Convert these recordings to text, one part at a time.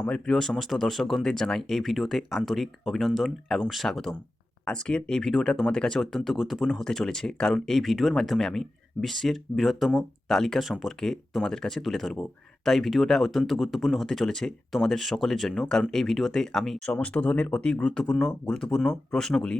আমার প্রিয় সমস্ত দর্শকগণদের জানাই এই ভিডিওতে আন্তরিক অভিনন্দন এবং স্বাগতম। আজকের এই ভিডিওটা তোমাদের কাছে অত্যন্ত গুরুত্বপূর্ণ হতে চলেছে, কারণ এই ভিডিওর মাধ্যমে আমি বিশ্বের বৃহত্তম তালিকা সম্পর্কে তোমাদের কাছে তুলে ধরব। তাই ভিডিওটা অত্যন্ত গুরুত্বপূর্ণ হতে চলেছে তোমাদের সকলের জন্য, কারণ এই ভিডিওতে আমি সমস্ত ধরনের অতি গুরুত্বপূর্ণ গুরুত্বপূর্ণ প্রশ্নগুলি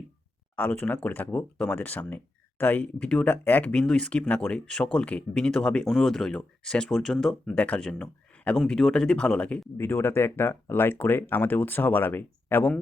আলোচনা করে থাকব তোমাদের সামনে। তাই ভিডিওটা এক বিন্দু স্কিপ না করে সকলকে বিনীতভাবে অনুরোধ রইল শেষ পর্যন্ত দেখার জন্য। এবং ভিডিওটা যদি ভালো লাগে, ভিডিওটাতে একটা লাইক করে আমাদের উৎসাহ বাড়াবে এবং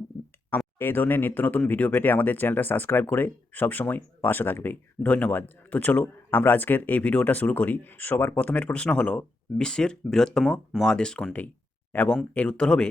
এই ধরনের নিত্য নতুন ভিডিও পেতে আমাদের চ্যানেলটা সাবস্ক্রাইব করে সবসময় পাশে থাকবে। ধন্যবাদ। তো চলো, আমরা আজকের এই ভিডিওটা শুরু করি। সবার প্রথমের প্রশ্ন হলো, বিশ্বের বৃহত্তম মহাদেশ কোনটি? এবং এর উত্তর হবে,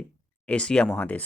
এশিয়া মহাদেশ।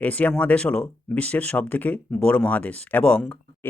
এশিয়া মহাদেশ হলো বিশ্বের সবথেকে বড় মহাদেশ এবং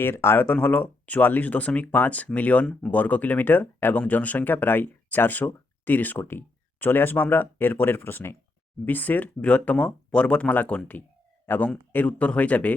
এর আয়তন হলো চুয়াল্লিশ দশমিক পাঁচ মিলিয়ন বর্গ কিলোমিটার এবং জনসংখ্যা প্রায় চারশো তিরিশ কোটি। চলে আসব আমরা এর পরের প্রশ্নে। বিশ্বের বৃহত্তম পর্বতমালা কোনটি? এবং এর উত্তর হয়ে যাবে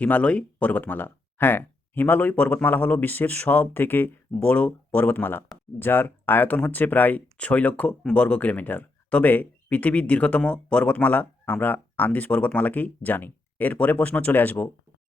হিমালয় পর্বতমালা। হ্যাঁ হিমালয় পর্বতমালা হলো বিশ্বের সব থেকে বড় পর্বতমালা, যার আয়তন হচ্ছে প্রায় ছয় লক্ষ বর্গ কিলোমিটার। তবে পৃথিবীর দীর্ঘতম পর্বতমালা আমরা আন্দিজ পর্বতমালাকেই জানি। এর পরে প্রশ্ন চলে আসব,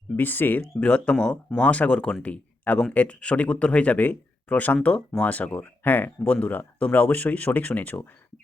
বিশ্বের বৃহত্তম মহাসাগর কোনটি? এবং এর সঠিক উত্তর হয়ে যাবে প্রশান্ত মহাসাগর। হ্যাঁ বন্ধুরা, তোমরা অবশ্যই সঠিক শুনেছ।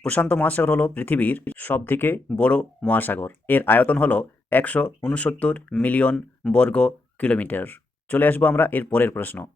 প্রশান্ত মহাসাগর হলো পৃথিবীর সবথেকে বড় মহাসাগর। এর আয়তন হলো একশো উনসত্তর মিলিয়ন বর্গ কিলোমিটার। চলে আসব আমরা এর পরের প্রশ্ন।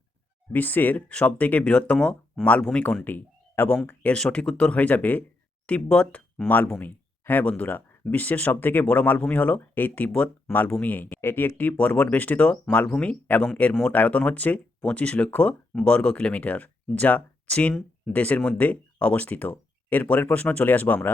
বিশ্বের সবথেকে বৃহত্তম মালভূমি কোনটি? এবং এর সঠিক উত্তর হয়ে যাবে তিব্বত মালভূমি। হ্যাঁ বন্ধুরা বিশ্বের সবথেকে বড় মালভূমি হলো এই তিব্বত মালভূমি এটি একটি পর্বত বেষ্টিত মালভূমি এবং এর মোট আয়তন হচ্ছে পঁচিশ লক্ষ বর্গ কিলোমিটার, যা চীন দেশের মধ্যে অবস্থিত। এর পরের প্রশ্ন চলে আসব আমরা।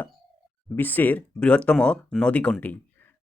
বিশ্বের বৃহত্তম নদী কোনটি?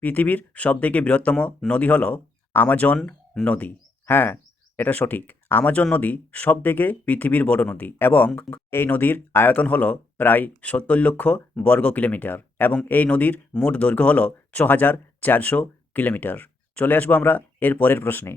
পৃথিবীর সবথেকে বৃহত্তম নদী হলো আমাজন নদী। হ্যাঁ এটা সঠিক। আমাজন নদী সব থেকে পৃথিবীর বড় নদী এবং এই নদীর আয়তন হলো প্রায় সত্তর লক্ষ বর্গ কিলোমিটার এবং এই নদীর মোট দৈর্ঘ্য হলো ছ হাজার চারশো কিলোমিটার। চলে আসব আমরা এর পরের প্রশ্নে।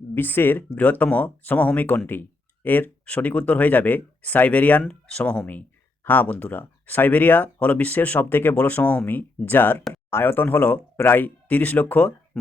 বিশ্বের বৃহত্তম সমভূমি কোনটি? এর সঠিক উত্তর হয়ে যাবে সাইবেরিয়ান সমভূমি। হ্যাঁ বন্ধুরা, সাইবেরিয়া হলো বিশ্বের সবথেকে বড় সমভূমি যার আয়তন হলো প্রায় তিরিশ লক্ষ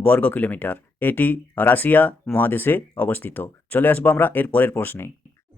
বর্গ কিলোমিটার। এটি রাশিয়া মহাদেশে অবস্থিত। চলে আসব আমরা এর পরের প্রশ্নে।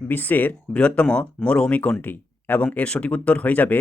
বিশ্বের বৃহত্তম মরুভূমি কোনটি? এবং এর সঠিক উত্তর হয়ে যাবে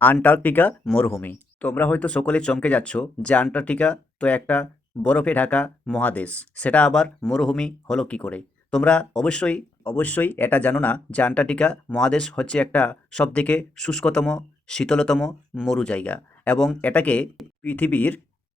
আন্টার্কটিকা মরুভূমি। তোমরা হয়তো সকলে চমকে যাচ্ছ যে আন্টার্কটিকা তো একটা বরফে ঢাকা মহাদেশ। সেটা আবার মরুভূমি হলো কি করে? তোমরা অবশ্যই অবশ্যই এটা জানো না যে আন্টার্কটিকা মহাদেশ হচ্ছে একটা সবথেকে শুষ্কতম শীতলতম মরু জায়গা এবং এটাকে পৃথিবীর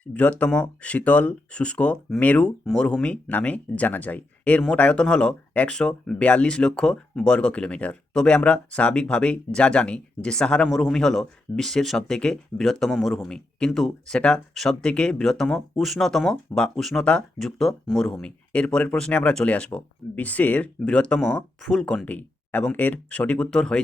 বৃহত্তম শীতল, শুষ্ক, মেরু মরুভূমি নামে জানা যায়। এর মোট আয়তন হলো একশো বিয়াল্লিশ লক্ষ বর্গ কিলোমিটার। তবে আমরা স্বাভাবিকভাবেই যা জানি যে সাহারা মরুভূমি হলো বিশ্বের সবথেকে বৃহত্তম মরুভূমি। কিন্তু সেটা সবথেকে বৃহত্তম উষ্ণতম বা উষ্ণতাযুক্ত মরুভূমি। এর পরের প্রশ্নে আমরা চলে আসব। বিশ্বের বৃহত্তম ফুল কোনটি? এবং এর সঠিক উত্তর হয়ে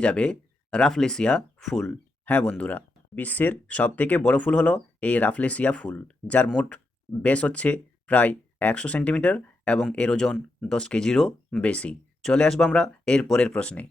যাবে রাফলেসিয়া ফুল। হ্যাঁ বন্ধুরা, বিশ্বের সবথেকে বড় ফুল হলো এই রাফলেসিয়া ফুল, যার মোট বেশ হচ্ছে প্রায় একশো সেন্টিমিটার এবং এর ওজন দশ কেজিরও বেশি। চলে আসব আমরা এর পরের প্রশ্নে।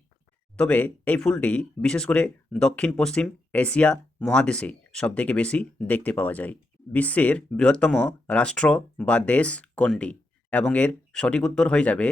তবে এই ফুলটি বিশেষ করে দক্ষিণ, পশ্চিম এশিয়া মহাদেশে সবথেকে বেশি দেখতে পাওয়া যায়। বিশ্বের বৃহত্তম রাষ্ট্র বা দেশ কোনটি এবং এর সঠিক উত্তর হয়ে যাবে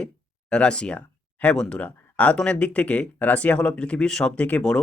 রাশিয়া। হ্যাঁ বন্ধুরা আয়তনের দিক থেকে রাশিয়া হলো পৃথিবীর সবথেকে বড়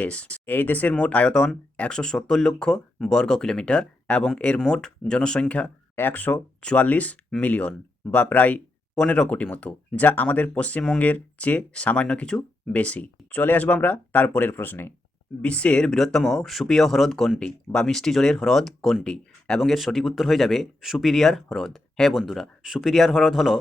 দেশ। এই দেশের মোট আয়তন একশো সত্তর লক্ষ বর্গ কিলোমিটার এবং এর মোট জনসংখ্যা একশো চুয়াল্লিশ মিলিয়ন বা প্রায় পনেরো কোটি মতো, যা আমাদের পশ্চিমবঙ্গের চেয়ে সামান্য কিছু বেশি। চলে আসব আমরা তারপরের প্রশ্নে। বিশ্বের বৃহত্তম সুপীয় হ্রদ কোনটি বা মিষ্টি জলের হ্রদ কোনটি এবং এর সঠিক উত্তর হয়ে যাবে সুপিরিয়ার হ্রদ। হ্যাঁ বন্ধুরা, সুপিরিয়ার হ্রদ হলো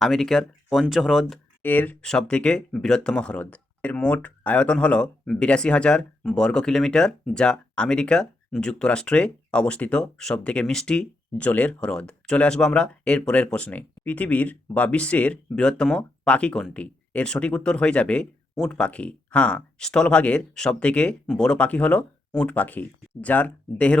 আমেরিকার পঞ্চহ্রদ এর সবথেকে বৃহত্তম হ্রদ। এর মোট আয়তন হলো বিরাশি হাজার বর্গ কিলোমিটার, যা আমেরিকা যুক্তরাষ্ট্রে অবস্থিত সবথেকে মিষ্টি জলের হ্রদ। চলে আসব আমরা এর পরের প্রশ্নে। পৃথিবীর বা বিশ্বের বৃহত্তম পাখি কোনটি? এর সঠিক উত্তর হয়ে যাবে উট পাখি। হ্যাঁ স্থলভাগের সবথেকে বড় পাখি হলো উট পাখি, যার দেহের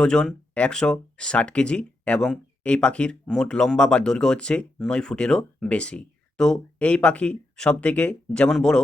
ওজন একশো ষাট কেজি এবং এই পাখির মোট লম্বা বা দৈর্ঘ্য হচ্ছে নয় ফুটেরও বেশি। তো এই পাখি সবথেকে যেমন বড়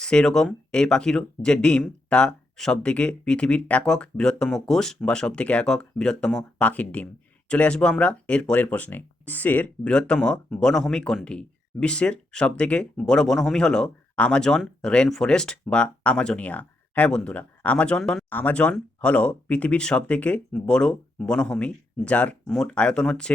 সেই রকম এই পাখির যে ডিম, তা সবথেকে পৃথিবীর একক বৃহত্তম কোষ বা সবথেকে একক বৃহত্তম পাখির ডিম। চলে আসব আমরা এর পরের প্রশ্নে। বিশ্বের বৃহত্তম বনভূমি কোনটি? বিশ্বের সবথেকে বড় বনভূমি হলো আমাজন রেন ফরেস্ট বা আমাজনিয়া। হ্যাঁ বন্ধুরা, আমাজন আমাজন হলো পৃথিবীর সবথেকে বড় বনভূমি, যার মোট আয়তন হচ্ছে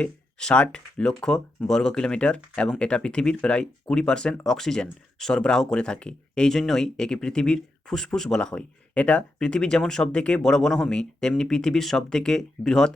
ষাট লক্ষ বর্গ কিলোমিটার এবং এটা পৃথিবীর প্রায় কুড়ি পার্সেন্ট অক্সিজেন সরবরাহ করে থাকে। এই জন্যই একে পৃথিবীর ফুসফুস বলা হয়। এটা পৃথিবীর যেমন সবথেকে বড় বনভূমি, তেমনি পৃথিবীর সবথেকে বৃহৎ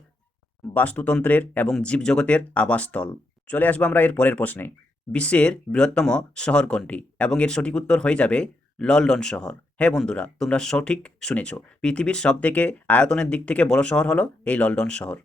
বাস্তুতন্ত্রের এবং জীবজগতের আবাসস্থল। চলে আসব আমরা এর পরের প্রশ্নে। বিশ্বের বৃহত্তম শহর কোনটি? এবং এর সঠিক উত্তর হয়ে যাবে লন্ডন শহর। হ্যাঁ বন্ধুরা, তোমরা সঠিক শুনেছ। পৃথিবীর সবথেকে আয়তনের দিক থেকে বড় শহর হলো এই লন্ডন শহর।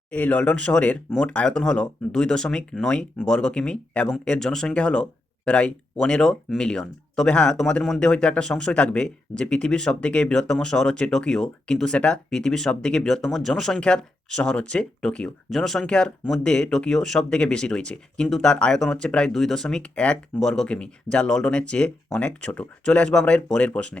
এই লন্ডন শহরের মোট আয়তন হলো দুই দশমিক নয় বর্গ কিমি এবং এর জনসংখ্যা হলো প্রায় পনেরো মিলিয়ন। তবে হ্যাঁ তোমাদের মধ্যে হয়তো একটা সংশয় থাকবে যে পৃথিবীর সবথেকে বৃহত্তম শহর হচ্ছে টোকিও, কিন্তু সেটা পৃথিবীর সবথেকে বৃহত্তম জনসংখ্যার শহর হচ্ছে টোকিও। জনসংখ্যার মধ্যে টোকিও সবথেকে বেশি রয়েছে, কিন্তু তার আয়তন হচ্ছে প্রায় দুই দশমিক এক বর্গ কিমি, যা লন্ডনের চেয়ে অনেক ছোট। চলে আসব আমরা এর পরের প্রশ্নে।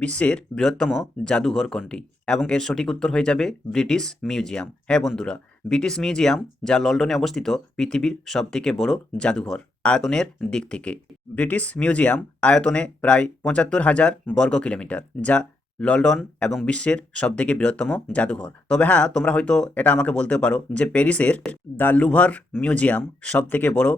বিশ্বের বৃহত্তম জাদুঘর কোনটি? এবং এর সঠিক উত্তর হয়ে যাবে ব্রিটিশ মিউজিয়াম। হ্যাঁ বন্ধুরা, ব্রিটিশ মিউজিয়াম যা লন্ডনে অবস্থিত পৃথিবীর সবথেকে বড় জাদুঘর আয়তনের দিক থেকে। ব্রিটিশ মিউজিয়াম আয়তনে প্রায় পঁচাত্তর হাজার বর্গ কিলোমিটার, যা লন্ডন এবং বিশ্বের সবথেকে বৃহত্তম জাদুঘর। তবে হ্যাঁ তোমরা হয়তো এটা আমাকে বলতে পারো যে প্যারিসের দ্য লুভার মিউজিয়াম সবথেকে বড়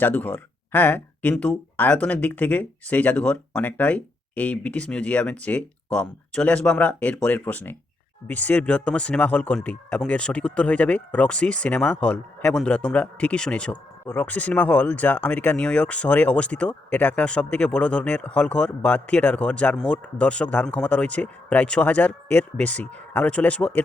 জাদুঘর। হ্যাঁ কিন্তু আয়তনের দিক থেকে সেই জাদুঘর অনেকটাই এই ব্রিটিশ মিউজিয়ামের চেয়ে কম। চলে আসব আমরা এর পরের প্রশ্নে। বিশ্বের বৃহত্তম সিনেমা হল কোনটি? এবং এর সঠিক উত্তর হয়ে যাবে রক্সি সিনেমা হল। হ্যাঁ বন্ধুরা, তোমরা ঠিকই শুনেছ। রক্সি সিনেমা হল, যা আমেরিকার নিউ ইয়র্ক শহরে অবস্থিত, এটা একটা সবথেকে বড় ধরনের হল ঘর বা থিয়েটার ঘর, যার মোট দর্শক ধারণ ক্ষমতা রয়েছে প্রায় ছ হাজার এর বেশি। আমরা চলে আসব এর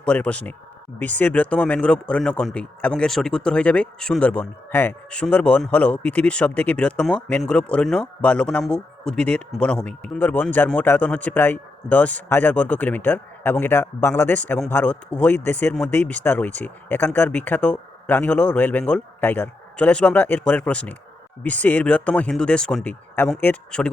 পরের প্রশ্নে। বিশ্বের বৃহত্তম ম্যানগ্রোভ অরণ্য কোনটি এবং এর সঠিক উত্তর হয়ে যাবে সুন্দরবন। হ্যাঁ সুন্দরবন হলো পৃথিবীর সবথেকে বৃহত্তম ম্যানগ্রোভ অরণ্য বা লবণাম্বু উদ্ভিদের বনভূমি। সুন্দরবন, যার মোট আয়তন হচ্ছে প্রায় দশ হাজার বর্গ কিলোমিটার এবং এটা বাংলাদেশ এবং ভারত উভয় দেশের মধ্যেই বিস্তার রয়েছে। এখানকার বিখ্যাত প্রাণী হলো রয়্যাল বেঙ্গল টাইগার। চলে আসব আমরা এর পরের প্রশ্নে। বিশ্বের বৃহত্তম হিন্দু দেশ কোনটি? এবং এর সঠিক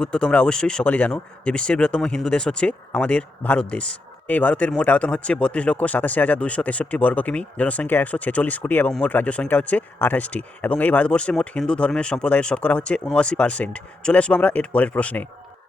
উত্তর তোমরা অবশ্যই সকলে জানো যে বিশ্বের বৃহত্তম হিন্দু দেশ হচ্ছে আমাদের ভারত দেশ। এই ভারতের মোট আয়তন হচ্ছে বত্রিশ লক্ষ সাতাশি হাজার দুইশো তেষট্টি বর্গ কিমি। জনসংখ্যা একশো ছেচল্লিশ কোটি এবং মোট রাজ্য সংখ্যা হচ্ছে আঠাশটি। এবং এই ভারতবর্ষে মোট হিন্দু ধর্মের সম্প্রদায়ের শতকরা হচ্ছে উনআশি পার্সেন্ট চলে আসব আমরা এর পরের প্রশ্নে।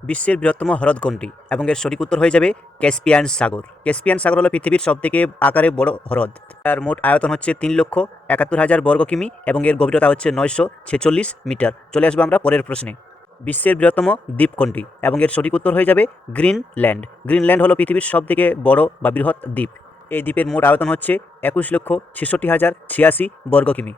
বিশ্বের বৃহত্তম হ্রদ কোনটি? এবং এর সঠিক উত্তর হয়ে যাবে ক্যাসপিয়ান সাগর। ক্যাসপিয়ান সাগর হলো পৃথিবীর সবথেকে আকারে বড় হ্রদ। তার মোট আয়তন হচ্ছে তিন লক্ষ একাত্তর হাজার বর্গ কিমি এবং এর গভীরতা হচ্ছে নয়শো ছেচল্লিশ মিটার। চলে আসব আমরা পরের প্রশ্নে। বিশ্বের বৃহত্তম দ্বীপ কোনটি এবং এর সঠিক উত্তর হয়ে যাবে গ্রিনল্যান্ড। গ্রিনল্যান্ড হলো পৃথিবীর সবথেকে বড় বা বৃহৎ দ্বীপ। এই দ্বীপের মোট আয়তন হচ্ছে একুশ লক্ষ ছেষট্টি হাজার ছিয়াশি বর্গ কিমি।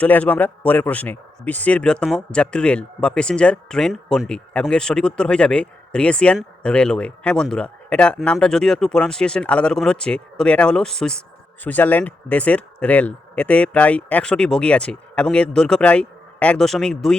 চলে আসব আমরা পরের প্রশ্নে। বিশ্বের বৃহত্তম যাত্রী রেল বা প্যাসেঞ্জার ট্রেন কোনটি এবং এর সঠিক উত্তর হয়ে যাবে রিয়েসিয়ান রেলওয়ে। হ্যাঁ বন্ধুরা, এটা নামটা যদিও একটু প্রনাউন্সিয়েশন আলাদা রকমের হচ্ছে, তবে এটা হলো সুইস, সুইজারল্যান্ড দেশের রেল। এতে প্রায় একশোটি বগি আছে এবং এর দৈর্ঘ্য প্রায় এক দশমিক দুই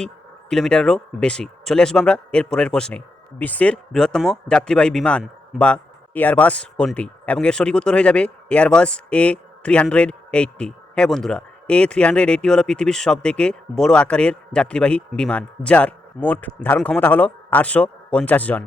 কিলোমিটারেরও বেশি। চলে আসব আমরা এর পরের প্রশ্নে। বিশ্বের বৃহত্তম যাত্রীবাহী বিমান বা এয়ারবাস কোনটি? এবং এর সঠিক উত্তর হয়ে যাবে Airbus A three hundred eighty. হ্যাঁ বন্ধুরা, এ থ্রি হান্ড্রেড এইটটি হলো পৃথিবীর সবথেকে বড় আকারের যাত্রীবাহী বিমান, যার মোট ধারণ ক্ষমতা হলো আটশো পঞ্চাশ জন।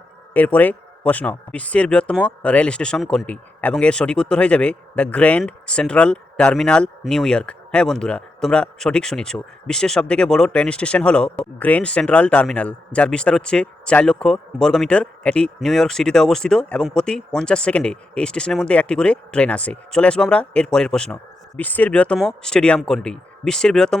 এরপরে প্রশ্ন, বিশ্বের বৃহত্তম রেল স্টেশন কোনটি? এবং এর সঠিক উত্তর হয়ে যাবে the Grand Central Terminal, New York. হ্যাঁ বন্ধুরা, তোমরা সঠিক শুনেছ। বিশ্বের সবথেকে বড় ট্রেন স্টেশন হলো গ্র্যান্ড সেন্ট্রাল টার্মিনাল, যার বিস্তার হচ্ছে চার লক্ষ বর্গমিটার এটি নিউ ইয়র্ক সিটিতে অবস্থিত এবং প্রতি পঞ্চাশ সেকেন্ডে এই স্টেশনের মধ্যে একটি করে ট্রেন আসে। চলে আসব আমরা এর পরের প্রশ্ন। বিশ্বের বৃহত্তম স্টেডিয়াম কোনটি? বিশ্বের বৃহত্তম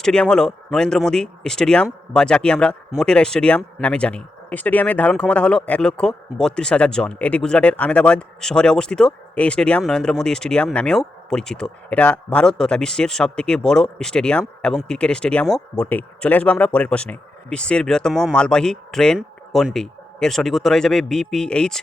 স্টেডিয়াম হলো নরেন্দ্র মোদী স্টেডিয়াম বা যাকে আমরা মোটেরা স্টেডিয়াম নামে জানি। স্টেডিয়ামের ধারণ ক্ষমতা হলো এক লক্ষ বত্রিশ হাজার জন। এটি গুজরাটের আহমেদাবাদ শহরে অবস্থিত। এই স্টেডিয়াম নরেন্দ্র মোদী স্টেডিয়াম নামেও পরিচিত। এটা ভারত তথা বিশ্বের সবথেকে বড় স্টেডিয়াম এবং ক্রিকেট স্টেডিয়ামও বটে। চলে আসব আমরা পরের প্রশ্নে। বিশ্বের বৃহত্তম মালবাহী ট্রেন কোনটি? এর সঠিক উত্তর হয়ে যাবে বিপিএইচ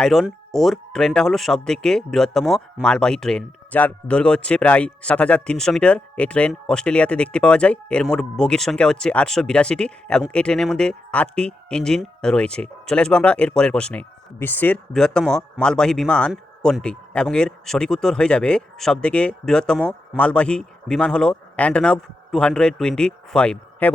আয়রন ওর ট্রেনটা হলো সবথেকে বৃহত্তম মালবাহী ট্রেন, যার দৈর্ঘ্য হচ্ছে প্রায় সাত হাজার তিনশো মিটার। এই ট্রেন অস্ট্রেলিয়াতে দেখতে পাওয়া যায়। এর মোট বগির সংখ্যা হচ্ছে আটশো বিরাশিটি এবং এই ট্রেনের মধ্যে আটটি ইঞ্জিন রয়েছে। চলে আসব আমরা এর পরের প্রশ্নে। বিশ্বের বৃহত্তম মালবাহী বিমান কোনটি? এবং এর সঠিক উত্তর হয়ে যাবে সবথেকে বৃহত্তম মালবাহী বিমান হলো Antonov two hundred twenty five. হ্যাঁ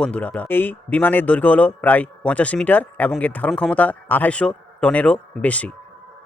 বন্ধুরা, এই বিমানের দৈর্ঘ্য হলো প্রায় পঁচাশি মিটার এবং এর ধারণ ক্ষমতা আড়াইশো টনেরও বেশি।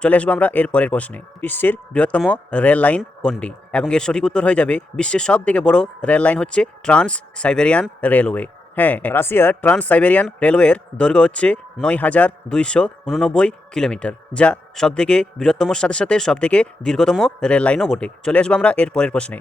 চলে আসব আমরা এর পরের প্রশ্নে। বিশ্বের বৃহত্তম রেল লাইন কোনটি? এবং এর সঠিক উত্তর হয়ে যাবে বিশ্বের সব থেকে বড় রেল লাইন হচ্ছে ট্রান্স সাইবেরিয়ান রেলওয়ে। হ্যাঁ রাশিয়ার ট্রান্স সাইবেরিয়ান রেলওয়ের দৈর্ঘ্য হচ্ছে নয় হাজার দুইশো উননব্বই কিলোমিটার, যা সবথেকে বৃহত্তমর সাথে সাথে সবথেকে দীর্ঘতম রেল লাইনও বটে। চলে আসব আমরা এর পরের প্রশ্নে।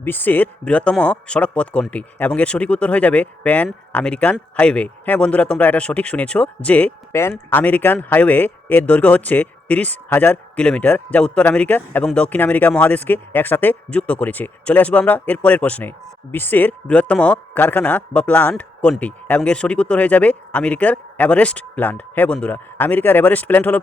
বিশ্বের বৃহত্তম সড়ক পথ কোনটি? এবং এর সঠিক উত্তর হয়ে যাবে প্যান আমেরিকান হাইওয়ে। হ্যাঁ বন্ধুরা, তোমরা এটা সঠিক শুনেছো যে প্যান আমেরিকান হাইওয়ে এর দৈর্ঘ্য হচ্ছে তিরিশ হাজার কিলোমিটার, যা উত্তর আমেরিকা এবং দক্ষিণ আমেরিকা মহাদেশকে একসাথে যুক্ত করেছে। চলে আসব আমরা এর পরের প্রশ্নে। বিশ্বের বৃহত্তম কারখানা বা প্লান্ট কোনটি? এবং এর সঠিক উত্তর হয়ে যাবে আমেরিকার এভারেস্ট প্লান্ট হ্যাঁ বন্ধুরা, আমেরিকার এভারেস্ট প্ল্যান্ট হলো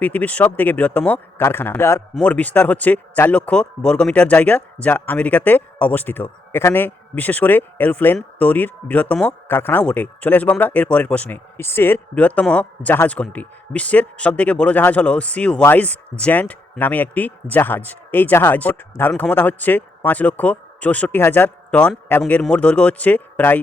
পৃথিবীর সব থেকে বৃহত্তম কারখানা। যার মোট বিস্তার হচ্ছে চার লক্ষ বর্গমিটার জায়গা, যা আমেরিকাতে অবস্থিত। এখানে বিশেষ করে এরোপ্লেন তৈরির বৃহত্তম কারখানাও বটে। চলে আসব আমরা এর পরের প্রশ্নে। বিশ্বের বৃহত্তম জাহাজ কোনটি? বিশ্বের সবথেকে বড় জাহাজ হলো সি ওয়াইজ জ্যান্ট নামে একটি জাহাজ। এই জাহাজ ধারণ ক্ষমতা হচ্ছে পাঁচ লক্ষ চৌষট্টি হাজার টন এবং এর মোট দৈর্ঘ্য হচ্ছে প্রায়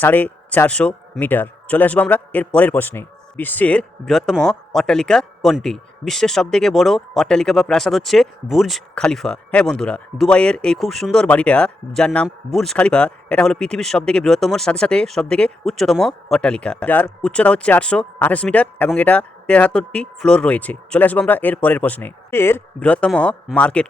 সাড়ে চারশো মিটার। চলে আসব আমরা এর পরের প্রশ্নে। বিশ্বের বৃহত্তম অট্টালিকা কোনটি? বিশ্বের সবথেকে বড় অট্টালিকা বা প্রাসাদ হচ্ছে বুর্জ খালিফা। হ্যাঁ বন্ধুরা, দুবাইয়ের এই খুব সুন্দর বাড়িটা, যার নাম বুর্জ খালিফা, এটা হলো পৃথিবীর সবথেকে বৃহত্তমর সাথে সাথে সবথেকে উচ্চতম অট্টালিকা। যার উচ্চতা হচ্ছে আটশো আঠাশ মিটার এবং এটা তেহাত্তরটি ফ্লোর রয়েছে। চলে আসব আমরা এর পরের প্রশ্নে। এর বৃহত্তম মার্কেট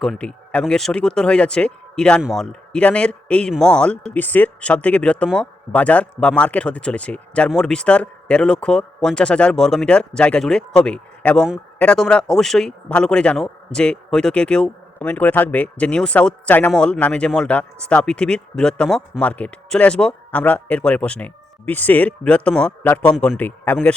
কোনটি? এবং এর সঠিক উত্তর হয়ে যাচ্ছে ইরান মল। ইরানের এই মল বিশ্বের সবথেকে বৃহত্তম বাজার বা মার্কেট হতে চলেছে, যার মোট বিস্তার তেরো লক্ষ পঞ্চাশ হাজার বর্গমিটার জায়গা জুড়ে হবে। এবং এটা তোমরা অবশ্যই ভালো করে জানো যে হয়তো কেউ কেউ কমেন্ট করে থাকবে যে নিউ সাউথ চায়না মল নামে যে মলটা, তা পৃথিবীর বৃহত্তম মার্কেট। চলে আসব আমরা এরপরের প্রশ্নে। বিশ্বের বৃহত্তম প্ল্যাটফর্ম কোনটি? এবং এর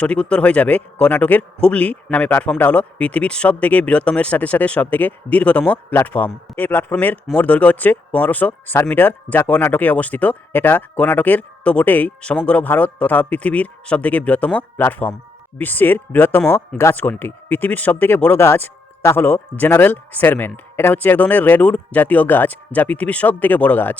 সঠিক উত্তর হয়ে যাবে কর্ণাটকের হুবলি নামে প্ল্যাটফর্মটা হলো পৃথিবীর সব থেকে বৃহত্তমের সাথে সাথে সব থেকে দীর্ঘতম প্ল্যাটফর্ম এই প্ল্যাটফর্মের মোট দৈর্ঘ্য হচ্ছে পনেরোশো ষাট মিটার, যা কর্ণাটকে অবস্থিত। এটা কর্ণাটকের তো বটেই সমগ্র ভারত তথা পৃথিবীর সব থেকে বৃহত্তম প্ল্যাটফর্ম বিশ্বের বৃহত্তম গাছ কোনটি? পৃথিবীর সব থেকে বড় গাছ তা হলো জেনারেল শেরম্যান এটা হচ্ছে এক ধরনের রেডউড জাতীয় গাছ, যা পৃথিবীর সব থেকে বড় গাছ।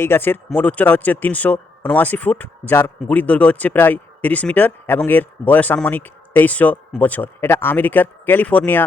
এই গাছের মোট উচ্চতা হচ্ছে তিনশো উনআশি ফুট, যার গুড়ির দৈর্ঘ্য হচ্ছে প্রায় তিরিশ মিটার এবং এর বয়স আনুমানিক তেইশশো বছর। এটা আমেরিকার ক্যালিফোর্নিয়া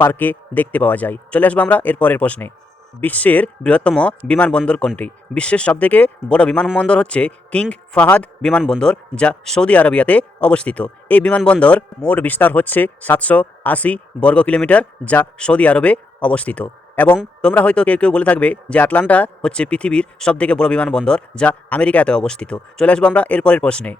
পার্কে দেখতে পাওয়া যায়। চলে আসব আমরা এর পরের প্রশ্নে। বিশ্বের বৃহত্তম বিমানবন্দর কোনটি? বিশ্বের সবথেকে বড় বিমানবন্দর হচ্ছে কিং ফাহাদ বিমানবন্দর, যা সৌদি আরবিয়াতে অবস্থিত। এই বিমানবন্দর মোট বিস্তার হচ্ছে সাতশো আশি বর্গ কিলোমিটার যা সৌদি আরবে অবস্থিত। এবং তোমরা হয়তো কেউ কেউ বলে থাকবে যে আটলান্টা হচ্ছে পৃথিবীর সবথেকে বড় বিমানবন্দর যা আমেরিকাতে অবস্থিত। চলে আসব আমরা এর পরের প্রশ্নে।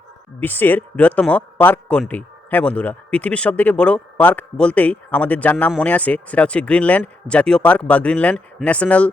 বিশ্বের বৃহত্তম পার্ক কোনটি? হ্যাঁ বন্ধুরা, পৃথিবীর সবথেকে বড় পার্ক বলতেই আমাদের যার নাম মনে আসে সেটা হচ্ছে গ্রিনল্যান্ড জাতীয় পার্ক বা গ্রিনল্যান্ড ন্যাশনাল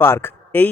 পার্ক। এই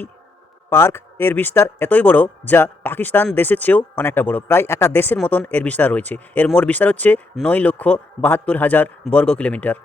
পার্কের বিস্তার এতই বড় যা পাকিস্তান দেশের চেয়েও অনেকটা বড়। প্রায় একটা দেশের মতন এর বিস্তার রয়েছে। এর মোট বিস্তার হচ্ছে নয় লক্ষ বাহাত্তর হাজার বর্গ কিলোমিটার।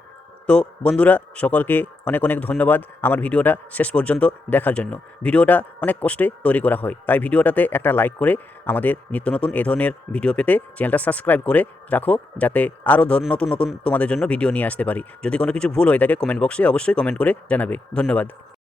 তো বন্ধুরা, সকলকে অনেক অনেক ধন্যবাদ আমার ভিডিওটা শেষ পর্যন্ত দেখার জন্য। ভিডিওটা অনেক কষ্টে তৈরি করা হয়, তাই ভিডিওটাতে একটা লাইক করে আমাদের নিত্য নতুন এ ধরনের ভিডিও পেতে চ্যানেলটা সাবস্ক্রাইব করে রাখো, যাতে আরও নতুন নতুন তোমাদের জন্য ভিডিও নিয়ে আসতে পারি। যদি কোনো কিছু ভুল হয়ে থাকে কমেন্ট বক্সে অবশ্যই কমেন্ট করে জানাবে। ধন্যবাদ।